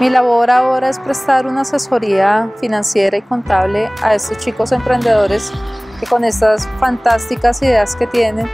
Mi labor ahora es prestar una asesoría financiera y contable a estos chicos emprendedores que con estas fantásticas ideas que tienen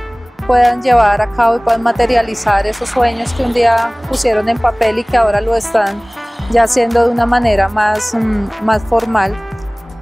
puedan llevar a cabo y puedan materializar esos sueños que un día pusieron en papel y que ahora lo están ya haciendo de una manera más, mm, más formal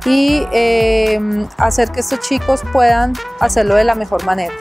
y em, hacer que estos chicos puedan hacerlo de la mejor manera.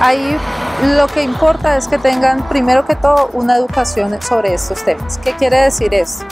Ahí lo que importa es que tengan primero que todo una educación sobre estos temas. ¿Qué quiere decir eso?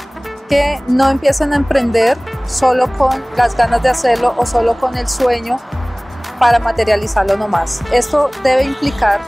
Que no empiecen a emprender solo con las ganas de hacerlo o solo con el sueño para materializarlo nomás. Esto debe implicar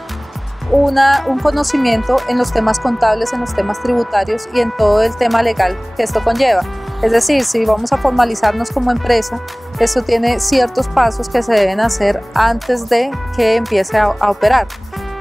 una, un conocimiento en los temas contables, en los temas tributarios y en todo el tema legal que esto conlleva. Es decir, si vamos a formalizarnos como empresa, esto tiene ciertos pasos que se deben hacer antes de que empiece a, a operar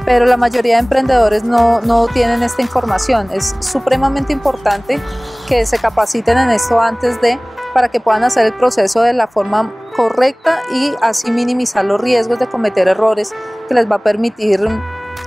pero la mayoría de emprendedores no, no tienen esta información. Es supremamente importante que se capaciten en esto antes de para que puedan hacer el proceso de la forma correcta y así minimizar los riesgos de cometer errores que les va a permitir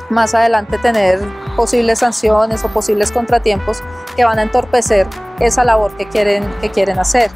más adelante tener posibles sanciones o posibles contratiempos que van a entorpecer esa labor que quieren, que quieren hacer.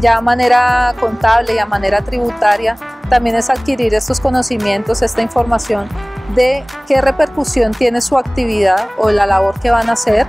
Ya a manera contable y a manera tributaria también es adquirir estos conocimientos, esta información de qué repercusión tiene su actividad o la labor que van a hacer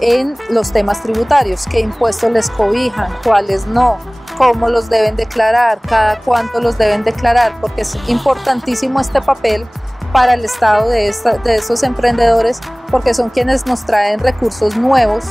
en los temas tributarios, qué impuestos les cobijan, cuáles no, cómo los deben declarar, cada cuánto los deben declarar, porque es importantísimo este papel para el Estado de, de estos emprendedores, porque son quienes nos traen recursos nuevos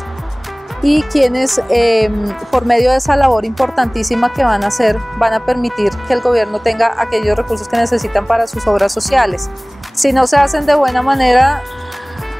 y quienes em, por medio de esa labor importantísima que van a hacer van a permitir que el gobierno tenga aquellos recursos que necesitan para sus obras sociales. Si no se hacen de buena manera,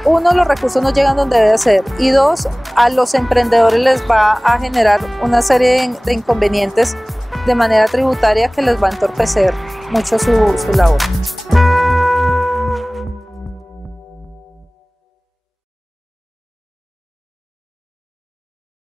uno, los recursos no llegan donde debe ser y dos, a los emprendedores les va a generar una serie de, inconvenientes de manera tributaria que les va a entorpecer mucho su, su labor.